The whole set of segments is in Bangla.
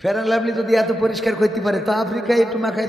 ফেরান লাভলি যদি এত পরিষ্কার করতে পারে, তো আফ্রিকায় একটু মাখায়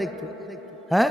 দেখতো। হ্যাঁ?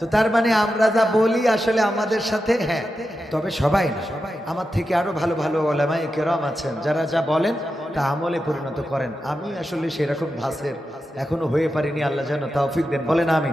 তো তার মানে আমরা যা বলি আসলে আমাদের সাথে হ্যাঁ তবে সবাই না। আমার থেকে আরও ভালো ভালো ওলামাই কেরাম আছেন, যারা যা বলেন তা আমলে পরিণত করেন। আমি আসলে সেরকম ভাষের এখনও হয়ে পারিনি, আল্লাহ যেন তৌফিক দেন। বলেন আমি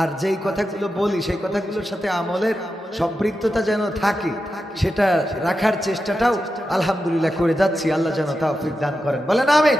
আর যেই কথাগুলো বলি, সেই কথাগুলোর সাথে আমলের সম্পৃক্ততা যেন থাকে, সেটা রাখার চেষ্টাটাও আলহামদুলিল্লাহ করে যাচ্ছি, আল্লাহ যেন তৌফিক দান করেন। বলেন আমি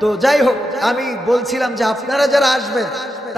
তো যাই হোক আমি বলছিলাম যে আপনারা যারা আসবেন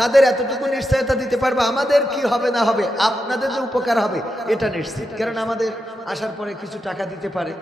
তাদের এতটুকু নিশ্চয়তা দিতে পারব, আমাদের কি হবে না হবে, আপনাদের যে উপকার হবে, এটা নিশ্চিত। কারণ আমাদের আসার পরে কিছু টাকা দিতে পারে,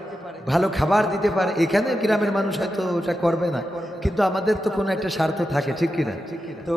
ভালো খাবার দিতে পারে। এখানে গ্রামের মানুষ হয়তো ওটা করবে না, কিন্তু আমাদের তো কোনো একটা স্বার্থ থাকে, ঠিক কিনা? তো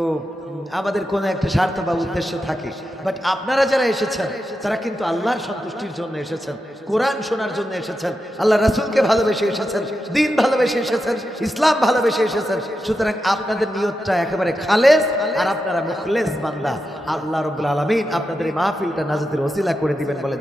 আমাদের কোনো একটা স্বার্থ বা উদ্দেশ্য থাকে। বাট আপনারা যারা এসেছেন, তারা কিন্তু আল্লাহর সন্তুষ্টির জন্য এসেছেন, কোরআন শোনার জন্য এসেছেন, আল্লাহ রাসূলকে ভালোবেসে এসেছেন, দিন ভালোবেসে এসেছেন, ইসলাম ভালোবেসে এসেছেন। সুতরাং আপনাদের নিয়তটা একেবারে খালেস আর আপনারা মুখলেস বান্দা। আল্লাহ রব্বুল আলামিন আপনাদের এই মাহফিলটা নাজাতের ওসিলা করে দিবেন বলেন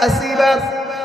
হাসিবা।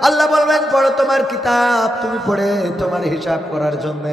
আল্লাহ বলবেন, পড়ো তোমার কিতাব, তুমি পড়ে তোমার হিসাব করার জন্য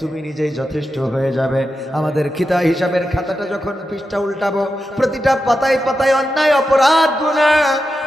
তুমি নিজেই যথেষ্ট হয়ে যাবে। আমাদের কিতাব হিসাবের খাতাটা যখন পৃষ্ঠা উল্টাবো, প্রতিটা পাতায় পাতায় অন্যায়, অপরাধ গুণা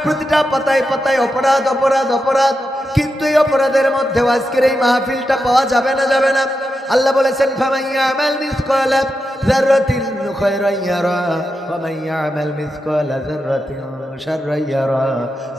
প্রতিটা পাতায় পাতায় অপরাধ অপরাধ অপরাধ। এই অপরাধের মধ্যে আজকের এই মাহফিলটা পাওয়া যাবে না যাবে না? আল্লাহ বলেছেন, ফামাইয়া আমাল মিসকালা যাররাতিন খায়রান ইয়ারা। মান ইয়ামাল মিসকালা যাররাতিন শাররান ইয়ারা।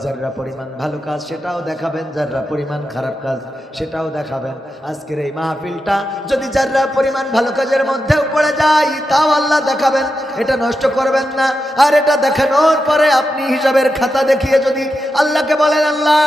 যাররা পরিমাণ ভালো কাজ, সেটাও দেখাবেন। যাররা পরিমাণ খারাপ কাজ, সেটাও দেখাবেন। আজকের এই মাহফিলটা যদি যাররা পরিমাণ ভালো কাজের মধ্যেও পড়ে যায়, তাও আল্লাহ দেখাবেন। এটা নষ্ট করবেন না। আর এটা দেখানোর পরে আপনি হিসাবের খাতা দেখিয়ে যদি আল্লাহকে বলেন, আল্লাহ,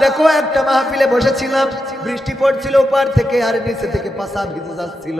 দেখো একটা মাহফিলে বসেছিলাম। বৃষ্টি পড়ছিল উপর থেকে আর নিচে থেকে পাশা ভিজে যাচ্ছিল।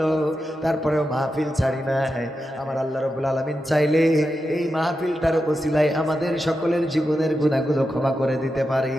তারপরেও মাহফিল ছাড়ি নাই। আমার আল্লাহ রবুল আলমিন চাইলে এই মাহফিলটার ওসিলায় আমাদের সকলের জীবনের গুণাগুলো ক্ষমা করে দিতে পারি।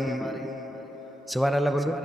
সুবান আল্লাহ বলবেন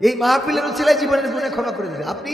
এই মাহফিলের উচিলায় জীবনের গুণে ক্ষমা করে দিবে। আপনি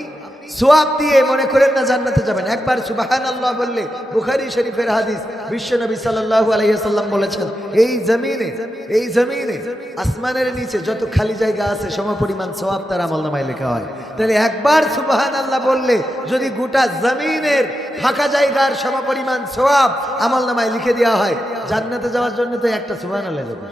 সোয়াব দিয়ে মনে করেন না জান্নাতে যাবেন। একবার সুবাহান আল্লাহ বললে বুখারি শরীফের হাদিস বিশ্ব নবী সাল্লাল্লাহু আলাইহি সাল্লাম বলেছেন, এই জমিনে এই জমিনে আসমানের নিচে যত খালি জায়গা আছে সমপরিমাণ সোয়াব তার আমলনামায় লেখা হয়। তাহলে একবার সুবাহান আল্লাহ বললে যদি গোটা জমিনের ফাঁকা জায়গার সমপরিমাণ সোয়াব আমলনামায় লিখে দেওয়া হয়। জান্নাতে যাওয়ার জন্য তো একটা আল্লাহ যাবে।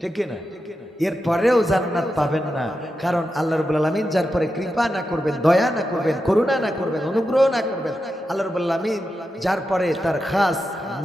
ঠিক জান্নাত পাবেন না। কারণ আল্লাহ রবুল আলমিন যার পরে কৃপা না করবেন, দয়া না করবেন, করুণা না করবেন, অনুগ্রহ না করবেন, আল্লাহ রবুল যার পরে তার খাস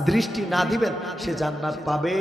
দৃষ্টি না দিবেন, সে জান্নাত পাবে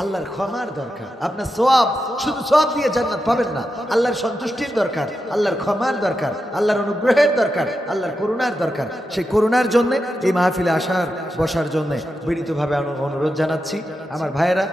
আল্লাহর ক্ষমার দরকার। আপনার সোয়াব শুধু সোয়াব দিয়ে জান্নাত পাবেন না। আল্লাহর সন্তুষ্টির দরকার, আল্লাহর ক্ষমার দরকার, আল্লাহর অনুগ্রহের দরকার, আল্লাহর করুণার দরকার। সেই করুণার জন্য, এই মাহফিলে আসার, বসার জন্য বিনীতভাবে অনুরোধ জানাচ্ছি। আমার ভাইয়েরা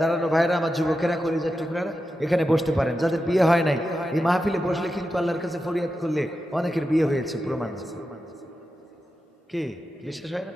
দাঁড়ানো ভাইয়েরা, আমার যুবকেরা, কলিজার টুকরারা, এখানে বসতে পারেন। যাদের বিয়ে হয় নাই, এই মাহফিলে বসলে কিন্তু আল্লাহর কাছে ফরিয়াদ করলে অনেকের বিয়ে হয়েছে প্রমাণ। কি? বিশ্বাস হয়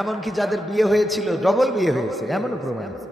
এমনকি যাদের বিয়ে হয়েছিল ডবল বিয়ে হয়েছে, এমনও প্রমাণ আছে।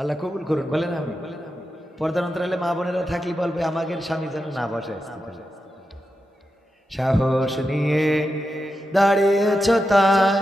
আল্লাহ কবুল করুন, বলেন আমি পর্দার অন্তরালে মা বোনেরা থাকলে বলবে আমাকে স্বামী যেন না বসে। সাহস নিয়ে দাঁড়িয়েছ তাই,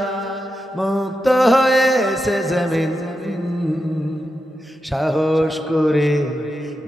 মুক্ত হয়েছে জমিন। সাহস করে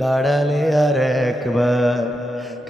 দাঁড়ালে আর একবার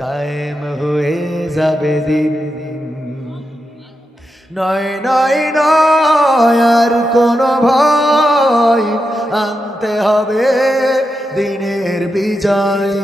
কায়েম হয়ে যাবে দিন। নয় নয় নয়, আর কোনো ভয় আনতে হবে, দিনের বিজয়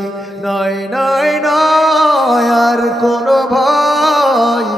নয় নয় নয়, আর কোনো ভয়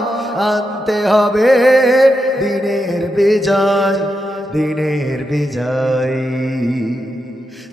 আনতে হবে। দিনের বিজয় দিনের বিজয়।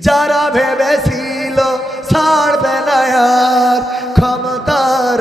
যারা ভেবেছিল ছাড়বে না ক্ষমতার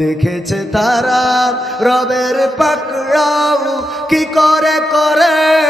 দেখেছে তারা রবের পাকড়াও কি করে করে?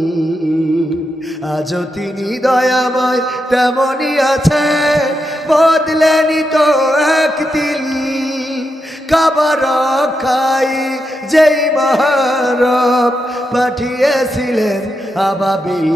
আজও তিনি দয়াময় তেমনই আছে। বদলেনি তো এক দিল কাবার খাই যেই মহারব পাঠিয়েছিলেন আবাবিল।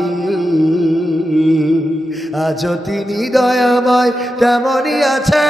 আজও তিনি দয়াময় তেমনই আছে।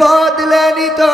বদলেনি তো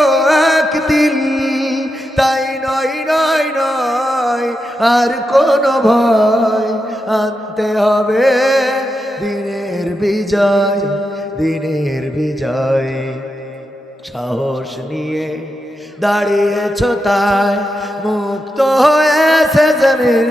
এক দিল তাই নয় নয় নয় আর কোনো ভয় আনতে হবে। দিনের বিজয় দিনের বিজয়। সাহস নিয়ে দাঁড়িয়েছ তাই মুক্ত হয়েছে জমিন।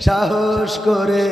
সাহস করে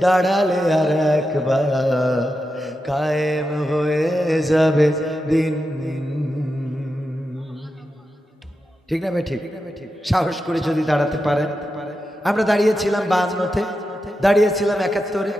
দাঁড়ালে আর একবার কায়েম হয়ে যাবে দিন দিন। ঠিক না ভাই, ঠিক? সাহস করে যদি দাঁড়াতে পারেন। আমরা দাঁড়িয়েছিলাম বাহান্নতে, দাঁড়িয়েছিলাম একাত্তরে,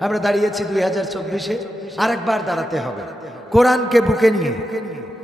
আমরা দাঁড়িয়েছি দুই হাজার চব্বিশে। আরেকবার দাঁড়াতে হবে। কোরআনকে বুকে নিয়ে।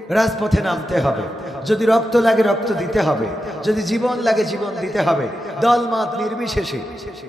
রাজপথে নামতে হবে। যদি রক্ত লাগে, রক্ত দিতে হবে। যদি জীবন লাগে, জীবন দিতে হবে। দলমাত নির্বিশেষে।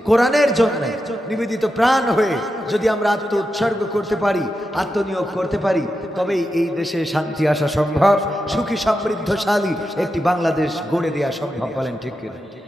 কোরআনের জন্য নিবেদিত প্রাণ হয়ে যদি আমরা আত্ম উৎসর্গ করতে পারি, আত্মনিয়োগ করতে পারি, তবেই এই দেশে শান্তি আসা সম্ভব। সুখী সমৃদ্ধশালী একটি বাংলাদেশ গড়ে দেওয়া সম্ভব। বলেন ঠিক কিনা?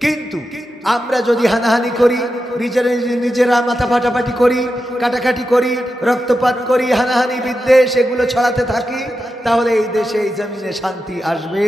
কিন্তু আমরা যদি হানাহানি করি, নিজেরা নিজেরা মাথা ফাটাফাটি করি, কাটাকাটি করি, রক্তপাত করি, হানাহানি বিদ্বেষ এগুলো ছড়াতে থাকি, তাহলে এই দেশে, এই জমিনে শান্তি আসবে।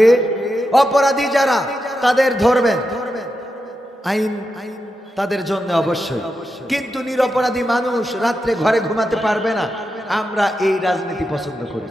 অপরাধী যারা, তাদের ধরবেন। আইন আইন তাদের জন্য অবশ্যই। কিন্তু নিরপরাধী মানুষ রাত্রে ঘরে ঘুমাতে পারবে না। আমরা এই রাজনীতি পছন্দ করি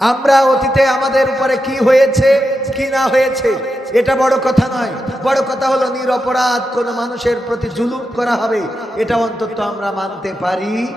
আমরা অতীতে আমাদের উপরে কি হয়েছে, কি না হয়েছে এটা বড় কথা নয়। বড় কথা হলো নিরপরাধ কোন মানুষের প্রতি জুলুম করা হবে। এটা অন্তত আমরা মানতে পারি।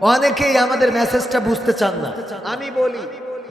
অনেকেই আমাদের মেসেজটা বুঝতে চান না। আমি বলি,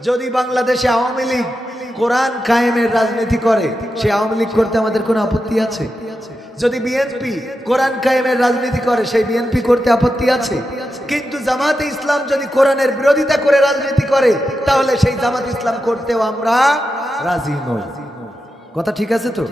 যদি বাংলাদেশে আওয়ামী লীগ কোরআন কায়েমের রাজনীতি করে, সে আওয়ামী লীগ করতে আমাদের কোনো আপত্তি আছে? যদি বিএনপি কোরআন কায়েমের রাজনীতি করে, সেই বিএনপি করতে আপত্তি আছে? কিন্তু জামাতে ইসলাম যদি কোরআনের বিরোধিতা করে রাজনীতি করে, তাহলে সেই জামাত ইসলাম করতেও আমরা রাজি নই। কথা ঠিক আছে তো?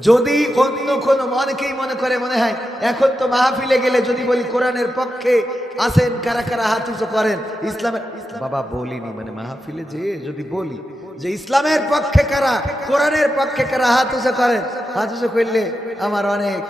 যদি অন্য কোন অনেকেই মনে করে মনে হয় এখন তো মাহফিলে গেলে যদি বলি কোরআনের পক্ষে আসেন কারা কারা হাত উঁচু করেন? ইসলামের বাবা বলিনি মানে মাহফিলে যে যদি বলি যে ইসলামের পক্ষে কারা কোরআনের পক্ষে কারা হাত উঁচু করেন? হাত উঁচু করলে আমার অনেক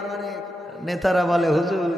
নেতারা বলে হুজুর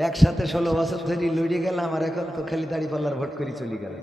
একসাথে ষোলো বছর ধরে লড়িয়ে গেলাম আর এখন তো খালি দাড়ি পাল্লার ভোট করে চলে গেল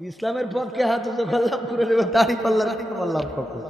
ইসলামের পক্ষে হাত উঁচু করলাম করে দাড়ি পাল্লার পাল্লাম কখন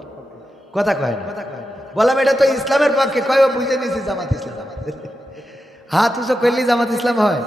কথা কয় না? বললাম এটা তো ইসলামের পক্ষে কয়? ও বুঝে নিয়েছি জামাত ইসলাম। হাত উঁচু করলেই জামাত ইসলাম হয়।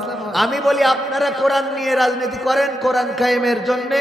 আমি বলি আপনারা কোরআন নিয়ে রাজনীতি করেন কোরআন কায়েমের জন্য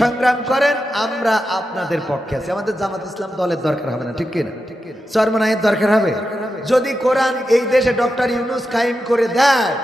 সংগ্রাম করেন আমরা আপনাদের পক্ষে আছি। আমাদের জামাত ইসলাম দলের দরকার হবে না ঠিক কিনা? চরমনায়ের দরকার হবে। যদি কোরআন এই দেশে ডক্টর ইউনুস কায়েম করে দেয়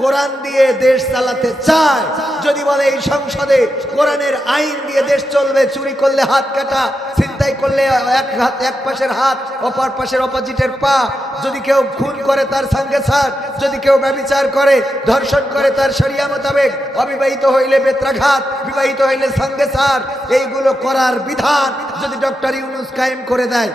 কোরআন দিয়ে দেশ চালাতে চায়। যদি বলে এই সংসদে কোরআনের আইন দিয়ে দেশ চলবে, চুরি করলে হাত কাটা, ছিনতাই করলে এক হাত, এক পাশের হাত, অপর পাশের অপোজিটের পা। যদি কেউ খুন করে তার সঙ্গে ছাড় যদি কেউ ব্যবিচার করে, ধর্ষণ করে তার শরিয়া মোতাবেক, অবিবাহিত হইলে বেত্রাঘাত, বিবাহিত হইলে সঙ্গে ছাড় এইগুলো করার বিধান যদি ডক্টর ইউনুস কায়েম করে দেয়,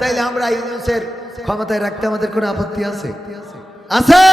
তাইলে আমরা ইউনুসের ক্ষমতায় রাখতে আমাদের কোনো আপত্তি আছে? আছে?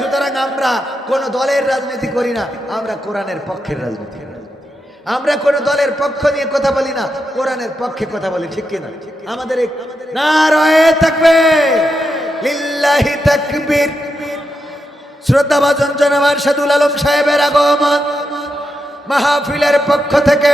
সুতরাং আমরা কোন দলের রাজনীতি করি না, আমরা কোরআনের পক্ষের রাজনীতি আমরা কোন দলের পক্ষ নিয়ে কথা বলি না, কোরআনের পক্ষে কথা বলি, ঠিক কিনা? আমাদের নারায়ে থাকবে লিল্লাহি তাকবীর। শ্রদ্ধা ভাজন জনাবার সাদুল আলম সাহেবের আগমন। মাহফিলের পক্ষ থেকে,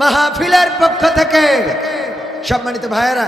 মাহফিলের পক্ষ থেকে। সম্মানিত ভাইয়েরা,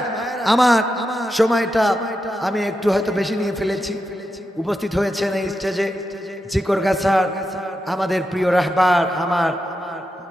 আমার সময়টা আমি একটু হয়তো বেশি নিয়ে ফেলেছি। উপস্থিত হয়েছেন এই স্টেজে জিকর গাছার আমাদের প্রিয় রাহবার, আমার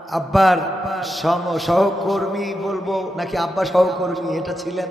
আব্বার সম- সহকর্মী বলব, নাকি আব্বা সহকর্মী, এটা ছিলেন,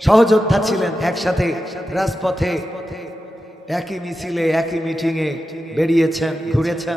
সহযোদ্ধা ছিলেন একসাথে রাজপথে, একই মিছিলে, একই মিটিংয়ে বেরিয়েছেন, ঘুরেছেন।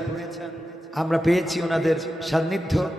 আমরা পেয়েছি ওনাদের সান্নিধ্য।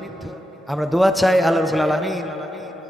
আমরা দোয়া চাই আল্লাহ রবুল আলমিন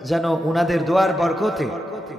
যেন ওনাদের দোয়ার বরকতে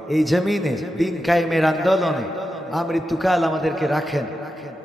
এই জমিনে দিন কায়েমের আন্দোলনে আমৃত্যুকাল আমাদেরকে রাখেন।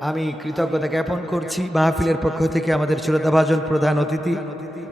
আমি কৃতজ্ঞতা জ্ঞাপন করছি মাহফিলের পক্ষ থেকে আমাদের সুরতাভাজন প্রধান অতিথি,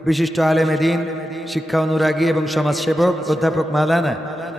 বিশিষ্ট আলেমে দিন, শিক্ষা অনুরাগী এবং সমাজসেবক অধ্যাপক মালানা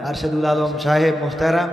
আরশাদুল আলম সাহেব মুহতারাম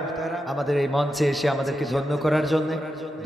আমাদের এই মঞ্চে এসে আমাদেরকে ধন্য করার জন্য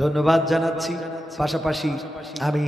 ধন্যবাদ জানাচ্ছি। পাশাপাশি আমি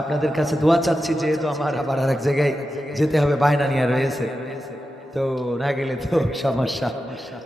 আপনাদের কাছে দোয়া চাচ্ছি, যেহেতু আমার আবার আরেক জায়গায় যেতে হবে, বায়না নিয়ে রয়েছে। তো না গেলে তো সমস্যা।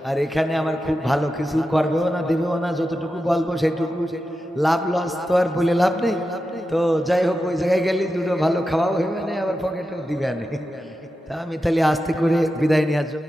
আর এখানে আমার খুব ভালো কিছু করবেও না, দেবেও না, যতটুকু বলব সেটুকু। লাভ লস তো আর বলে লাভ নেই। তো যাই হোক, ওই জায়গায় গেলে দুটো ভালো খাওয়াও হইবে না, আবার পকেটেও দিবে না। তা আমি তাহলে আস্তে করে বিদায় নেওয়ার জন্য।